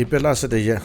ဧပြီလ17ရက်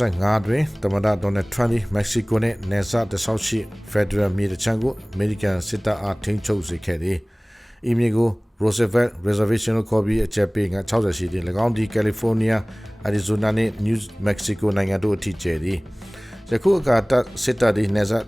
2025တွင်တမန်တော်ဒေါ်နယ်ထရန့်သည်မက္ကဆီကိုနှင့်နယ်စပ်တဆောက်ရှိဖက်ဒရယ်မြေတချမ်းကိုအမေရိကန်စစ်တပ်အားထိန်းချုပ်စေခဲ့သည်။ဤမြေကို Roosevelt Reservation ကိုခေါ်ပြီးအကြက်ပေးငါ60ရှိသည်။၎င်းသည်ကယ်လီဖိုးနီးယား၊အရီဇိုနာနှင့်နယူးမက္ကဆီကိုနိုင်ငံတို့အထိကျယ်သည်။ယခုအခါတပ်စစ်တပ်သည်နယ်စပ်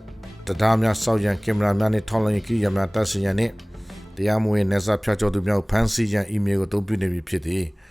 တရားများစောက်ရန်ကင်မရာများနှင့်ထောက်လှမ်းရေးကိရိယာများတပ်ဆင်ရန်နှင့်တရားမဝင်နယ်စပ်ဖြတ်ကျော်သူများကိုဖမ်းဆီးရန်အီးမေးလ်ကိုအသုံးပြုနေပြီဖြစ်သည်။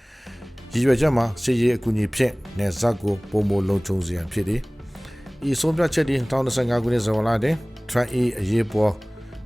ရည်ရွယ်ချက်မှာစစ်ရေးအကူအညီဖြင့်နယ်စပ်ကိုပုံမလုံခြုံစေရန်ဖြစ်သည်။ဤဆုံးဖြတ်ချက်ဒီ2025ခုနှစ်ဇွန်လတွင် Trump ၏အရေးပေါ်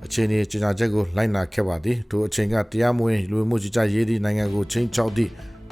အခြေအနေကြေညာချက်ကိုလိုက်နာခဲ့ပါသည်။ထိုအချိန်ကတရားမဝင်လူဝင်မှုကြီးကြပ်ရေးသည့်နိုင်ငံကိုချင်းချောက်သည့်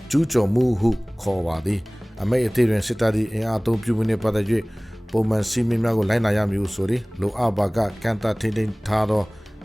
ကျူးကျော်မှုဟုခေါ်ပါသည်။အမိတ်အသေးတွင်စစ်တပ်သည်အင်အားသုံးပြုမှုနှင့်ပတ်သက်၍ပုံမှန်စီမင်းများကိုလိုက်နာရမည်ဟုဆိုသည်။လိုအပ်ပါကကန်တာထင်းထင်းထားသော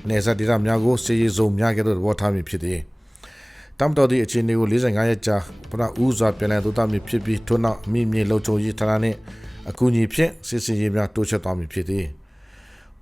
နယ်စပ်ဒေသများကိုစစ်ရေးစုံများကဲ့သို့သဘောထားမည်ဖြစ်သည်။ တမ်တော်ဒီအခြေအနေကို45ရက်ကြာပထဦးစွာပြန်လည်သို့သမည်ဖြစ်ပြီးထို့နောက်အမိမြေလုံခြုံရေးဌာနနှင့်အကူအညီဖြင့်စစ်စင်ရေးများတိုးချဲ့သွားမည်ဖြစ်သည်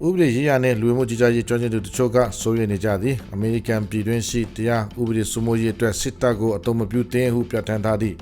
ဥပဒေရေးရာနှင့်လူဝင်မှုကြီးကြပ်ရေးကျွမ်းကျင်သူတချို့ကဆိုရနေကြသည်အမေရိကန်ပြည်တွင်းရှိတရားဥပဒေစိုးမိုးရေးအတွက်စစ်တပ်ကိုအတုံးမပြုသင့်ဟုပြဋ္ဌာန်းထားသည့်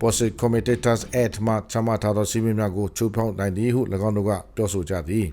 Posse Comitatus Act မှချမှတ်ထားသောစီမင်းများကိုချိုးဖောက်နိုင်သည်ဟု၎င်းတို့ကပြောဆိုကြသည်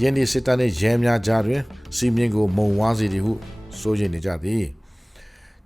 ယင်းဒီစစ်တပ်နှင့်ရဲများကြားတွင်စီမင်းကိုမုံဝါးစေသည်ဟုဆိုရနေကြသည်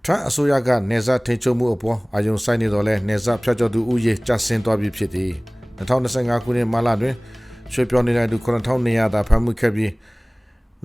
ထရန့်အစိုးရကနေဇာထိန်ချုပ်မှုအပေါ်အာယုံဆိုင်နေတော့လဲနေဇာဖျက်ကျော်သူဥယေကျဆင်းသွားပြီဖြစ်သည်2025ခုနှစ်မလတွင်ရွှေပြောင်းနေတဲ့သူ9200တာဖမ်းမှုခဲ့ပြီး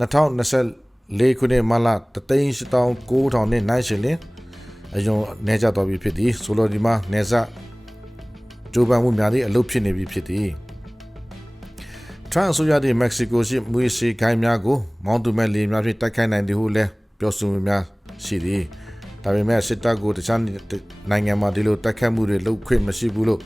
2024ခုနှစ်မလ3,900နဲ့နိုင်ရှင်လင်အယုံနေကြတော့ပြီဖြစ်သည်ဆိုလိုဒီမှာနေဇာဂျိုးပန်မှုများသည့်အလုပ်ဖြစ်နေပြီဖြစ်သည်ထရန့်အစိုးရသည့်မက္ကဆီကိုရှိမွေးစီခိုင်းများကိုမောင်းသူမဲ့လေများဖြင့်တိုက်ခိုက်နိုင်သည်ဟုလည်းပြောဆိုမှုများရှိသည် ဒါပေမဲ့စစ်တပ်ကိုတခြားနိုင်ငံမှာဒီလိုတိုက်ခိုက်မှုတွေလုပ်ခွင့်မရှိဘူးလို့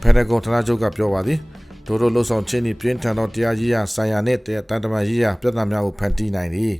ဖက်ဒရယ်ဌာနချုပ်ကပြောပါသည်တို့တို့လှုပ်ဆောင်ခြင်းဤပြင်းထန်သောတရားရေးရာဆိုင်ရာနှင့်တရားတန်တမာရေးရာပြဿနာများကိုဖန်တီးနိုင်သည်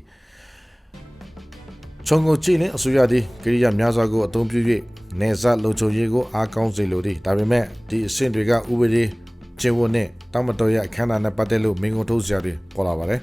ချုံကိုကြည့်ရင်အစိုးရသည်ကိရိယာများစွာကိုအသုံးပြု၍နေဇလုံချုံရေးကိုအားကောင်းစေလိုသည်ဒါပေမဲ့ဒီအဆင့်တွေကဥပဒေကျင့်ဝတ်နဲ့တောင်းမတော်ရအခမ်းအနားနဲ့ပတ်သက်လို့မင်းကုန်းထုတ်စရာတွေပေါ်လာပါတယ်